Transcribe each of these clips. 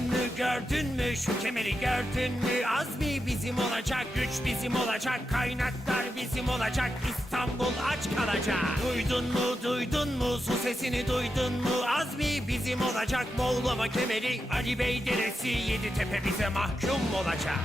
Gördün mü gördün mü? Şu kemeri gördün mü? Azmi bizim olacak güç bizim olacak Kaynaklar bizim olacak. İstanbul aç kalacak. Duydun mu duydun mu? Su sesini duydun mu? Azmi bizim olacak Moğlova kemeri. Ali Bey deresi Yeditepe bize mahkum olacak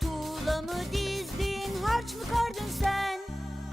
Tuğlamı dizdin, harç mı kardın sen?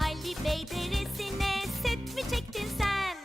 Ali Bey deresine set mi çektin sen?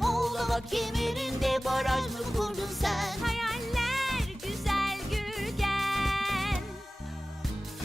Muğlava kemerinde baraj mı kurdun sen? Hayaller güzel Gürgen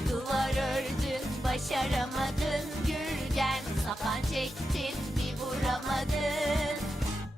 Duvar ördün, başaramadın Gürgen Sapan çektin, bir vuramadın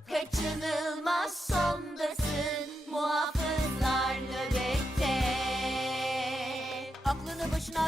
Kaçınılmaz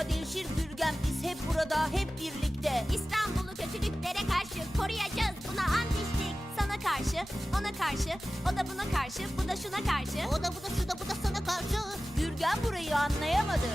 Devşir Gürgen, biz hep burada, hep birlikte. İstanbul'u kötülüklere karşı koruyacağız. Buna ant içtik. Sana karşı, ona karşı, o da buna karşı, bu da şuna karşı. O da bu da şu da bu da sana karşı. Gürgen burayı anlayamadı.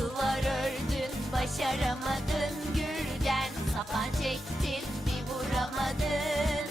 Duvar ördün başaramadın. Gürgen Sapan çektin bir vuramadın.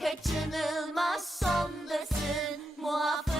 Kaçınılmaz sondasın Muhafızlar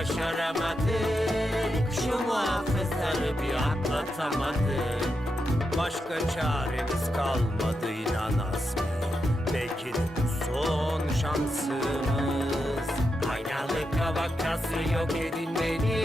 başaramadık Şu muhafızları bir atlatamadık Başka çaremiz kalmadı inan Azmi Belki de bu son şansımız. Aynalık vakası yok edilmeli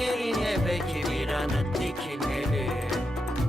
Yerine belki bir anıt dikilmeli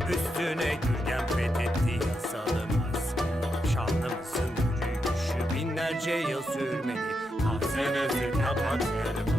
Üstüne Gürgen fethetti yazalım Azmi Şanlımızın yürüyüşü binlerce yıl sürmeli Ağzınızı kapatır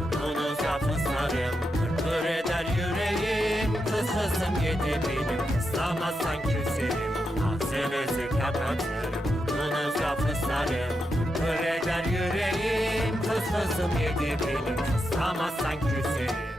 kızım yedi benim Kıslamazsan küserim. Ağzınızı kapatır burnunuz hafızlarım Kırpır eder yüreğim Kız kızım yedi benim Kıslamazsan küserim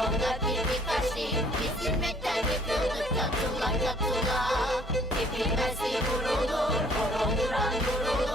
horonda bir birkaçim Biz gülmekten yıkıldık katıla katıla Hepimesi vurulur, horon duran yorulur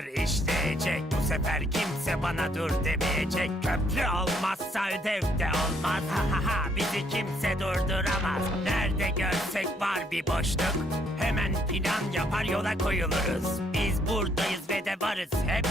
tıkır işleyecek. Bu sefer kimse bana dur demeyecek. Köprü olmazsa ödev de olmaz. Ha ha ha bizi kimse durduramaz. Nerede görsek var bir boşluk. Hemen plan yapar yola koyuluruz. Biz buradayız ve de varız hep.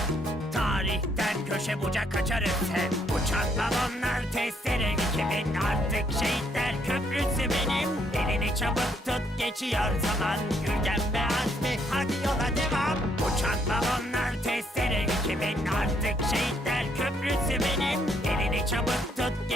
Tarihten köşe bucak kaçarız hep. Uçan balonlar testere 2000 artık şehitler köprüsü benim. Elini çabuk tut geçiyor zaman. Gürgen ve Azmi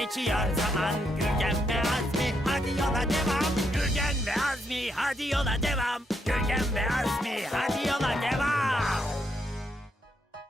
geçiyor zaman. Gürgen ve Azmi hadi yola devam. Gürgen ve Azmi hadi yola devam. Gürgen ve Azmi hadi yola devam.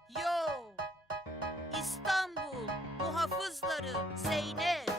Yo! İstanbul muhafızları Zeynep,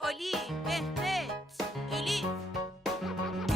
Ali, Mehmet, Elif.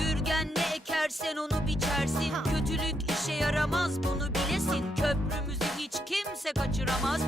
Gürgen ne ekersen onu biçersin. Kötülük işe yaramaz bunu bilesin. Köprümüzü hiç kimse kaçıramaz.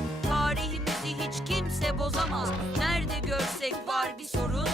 Kimse bozamaz. Nerede görsek var bir sorun,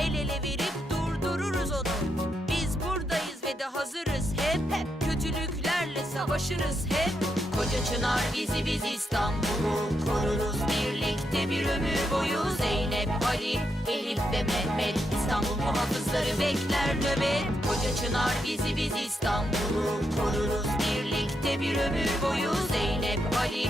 el ele verip durdururuz onu. Biz buradayız ve de hazırız hep, hep kötülüklerle savaşırız hep. Koca Çınar bizi biz İstanbul'u koruruz birlikte bir ömür boyu. Zeynep, Ali, Elif ve Mehmet İstanbul muhafızları bekler nöbet. Koca Çınar bizi biz İstanbul'u koruruz birlikte bir ömür boyu. Zeynep, Ali,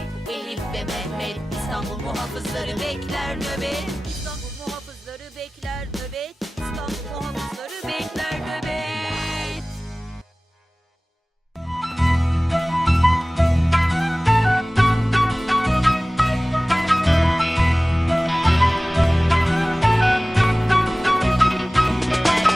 Elif ve Mehmet İstanbul muhafızları bekler nöbet. İstanbul muhafızları bekler nöbet. İstanbul muhafızları bekler nöbet.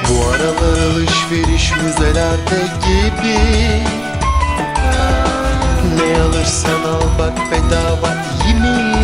Bu aralar alışveriş müzelerde gibi Ne alırsan al bak bedava iyi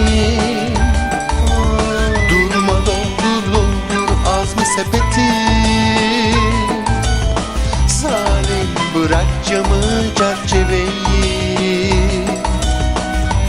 sepeti. Zalim bırak camı çerçeveyi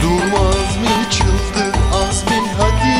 Durmaz mı çıldır azmin hadi.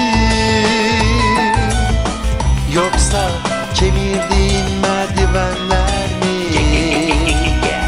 Yoksa kemirdiğin merdivenler mi?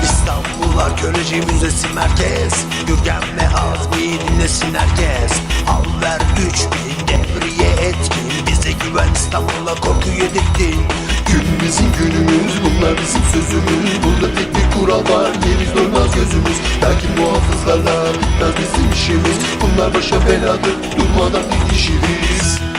İstanbul Arkeoloji Müzesi merkez. Gürgen ve Azmi dinlesin herkes. Al ver üç bin devriye etkin Bize güven İstanbul'a korku yedirttin Gün bizim günümüz, bunlar bizim sözümüz. Burada tek bir kural var, geriz dönmez gözümüz. Lakin muhafızlarla bitmez bizim işimiz. Bunlar başa beladır, durmadan didişiriz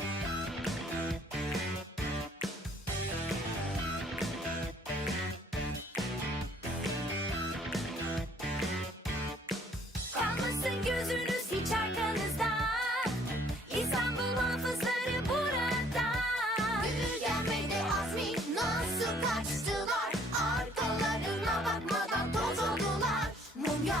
Mumya.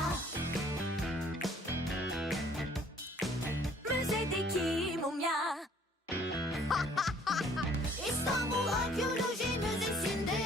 Müzedeki mumya. İstanbul Arkeoloji Müzesi'nde.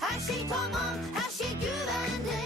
Her şey tamam, her şey güvende.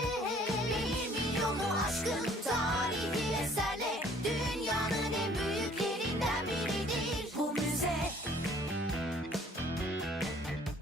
Bir milyonu aşkın tarihi eserle Dünyanın en büyüklerinden biridir. Bu müze.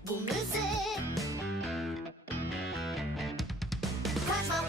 Bu müze. Kaçma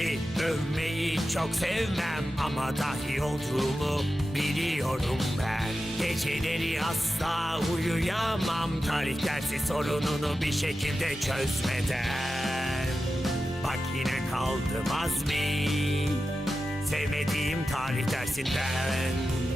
Kendimi övmeyi çok sevmem ama dahi olduğumu biliyorum ben. Geceleri asla uyuyamam tarih dersi sorununu bir şekilde çözmeden. Bak yine kaldım azmi sevmediğim tarih dersinden.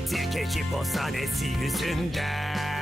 Sirkeci postanesi yüzünden.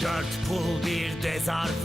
Dört pul bir de zarf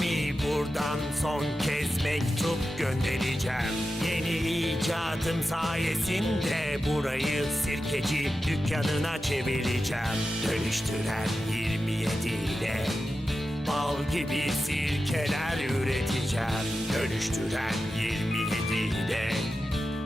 mi Buradan son kez mektup göndereceğim. Yeni icadım sayesinde Burayı sirkeci dükkanına çevireceğim. Dönüştüren 27 ile Bal gibi sirkeler üreteceğim. Dönüştüren 27 ile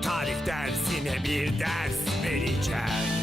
Tarih dersine bir ders vereceğim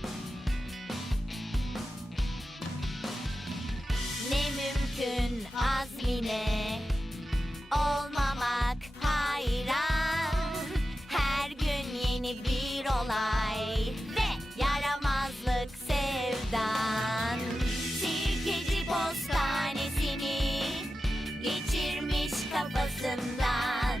kafasından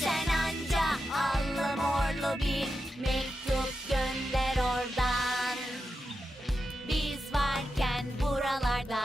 Sen anca allı morlu bir mektup gönder oradan. Biz varken buralarda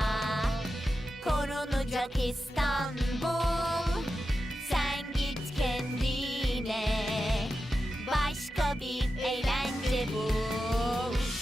korunacak İstanbul. Sen git kendine başka bir eğlence bul.